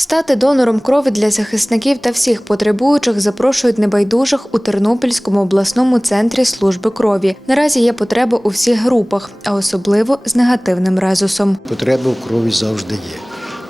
Стати донором крові для захисників та всіх потребуючих запрошують небайдужих у Тернопільському обласному центрі служби крові. Наразі є потреба у всіх групах, а особливо з негативним резусом. Потреба в крові завжди є.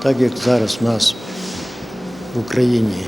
Так як зараз в нас в Україні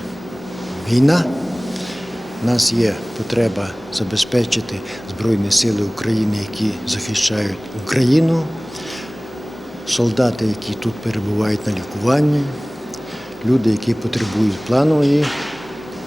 війна, в нас є потреба забезпечити Збройні Сили України, які захищають Україну, солдати, які тут перебувають на лікуванні, люди, які потребують планової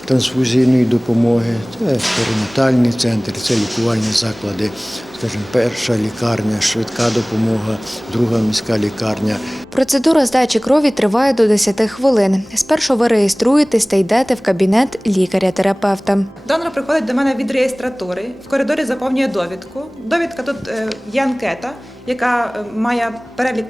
трансфузійної допомоги, це перинатальні центр, це лікувальні заклади, скажімо, перша лікарня, швидка допомога, друга міська лікарня. Процедура здачі крові триває до 10 хвилин. Спершу ви реєструєтесь та йдете в кабінет лікаря-терапевта. Донор приходить до мене від реєстратури, в коридорі заповнює довідку. Довідка тут е, є анкета, яка е, має перелік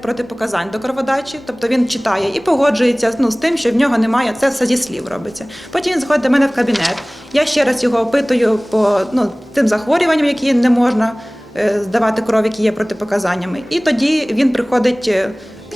протипоказань до кроводачі, тобто він читає і погоджується ну, з тим, що в нього немає, це все зі слів робиться. Потім він заходить до мене в кабінет. Я ще раз його опитую по ну, тим захворюванням, які не можна е, здавати кров, які є протипоказаннями. І тоді він приходить.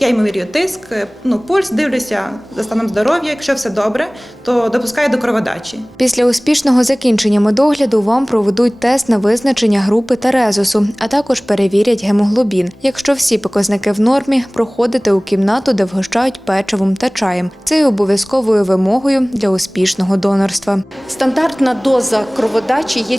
Я йому міряю тиск, е, ну, пульс, дивлюся за станом здоров'я. Якщо все добре, то допускаю до кроводачі. Після успішного закінчення медогляду вам проведуть тест на визначення групи та резусу, а також перевірять гемоглобін. Якщо всі показники в нормі, проходите у кімнату, де вгощають печивом та чаєм. Це є обов'язковою вимогою для успішного донорства. Стандартна доза кроводачі є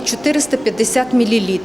450 мл.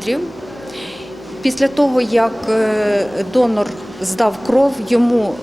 Після того, як е, донор здав кров, йому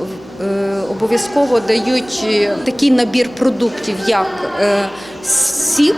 е, обов'язково дають е, такий набір продуктів, як е, сік,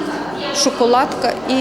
шоколадка і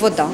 вода.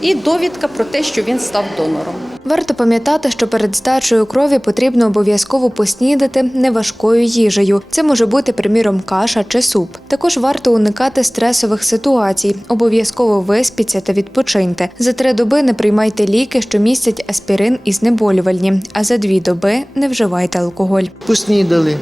І довідка про те, що він став донором. Варто пам'ятати, що перед здачею крові потрібно обов'язково поснідати неважкою їжею. Це може бути, приміром, каша чи суп. Також варто уникати стресових ситуацій. Обов'язково виспіться та відпочиньте. За три доби не приймайте ліки, що містять аспірин і знеболювальні, а за дві доби не вживайте алкоголь. Поснідали,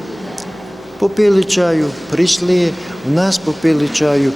попили чаю, прийшли, у нас попили чаю,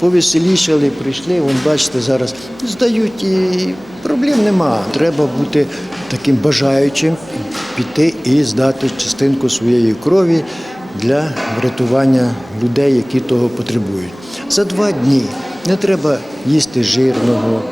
повеселішали, прийшли, вон бачите, зараз здають і проблем нема. Треба бути таким бажаючим, піти і здати частинку своєї крові для врятування людей, які того потребують. За два дні не треба їсти жирного,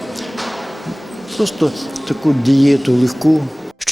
просто таку дієту легку.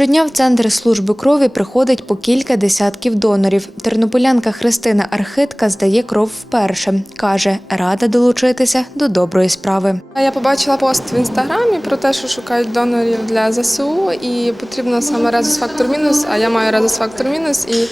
Щодня в центр служби крові приходить по кілька десятків донорів. Тернополянка Христина Архитка здає кров вперше. Каже, рада долучитися до доброї справи. Я побачила пост в інстаграмі про те, що шукають донорів для ЗСУ, і потрібно саме резус фактор мінус. А я маю резус фактор мінус, і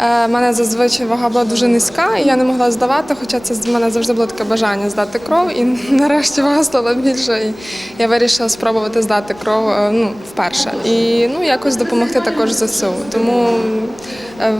е, в мене зазвичай вага була дуже низька, і я не могла здавати, хоча це в мене завжди було таке бажання здати кров. І нарешті вага стала більше. І я вирішила спробувати здати кров е, ну, вперше. І ну, якось допомогти також ЗСУ. Тому е,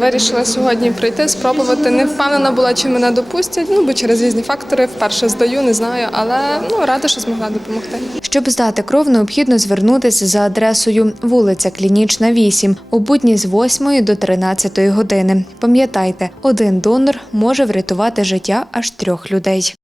вирішила сьогодні прийти, спробувати. Не впевнена була, чи мене допустять, ну бо через різні фактори вперше здаю, не знаю, але ну рада, що змогла допомогти. Щоб здати кров, необхідно звернутися за адресою вулиця Клінічна, 8, у будні з 8 до 13 години. Пам'ятайте, один донор може врятувати життя аж трьох людей.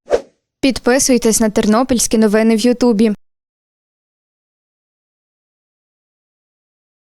Підписуйтесь на тернопільські новини в Ютубі.